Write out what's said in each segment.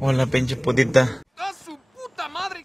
Hola, pinche putita. ¡A su puta madre!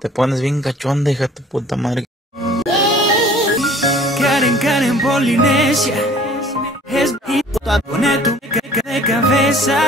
Te pones bien cachonda, hija de tu puta madre. Karen, Karen, Polinesia. Es pone tu ca- de cabeza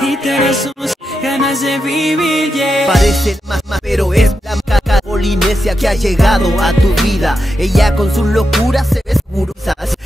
y tenés unas ganas de vivir, yeah. Parece más, más, pero es la caca polinesia que ha llegado a tu vida. Ella con sus locuras se ve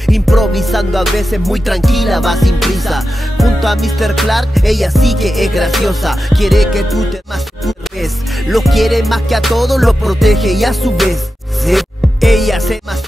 improvisando a veces muy tranquila, va sin prisa. Junto a Mr. Clark, ella sí que es graciosa. Quiere que tú te más tú ves. Lo quiere más que a todos, lo protege y a su vez se ella se más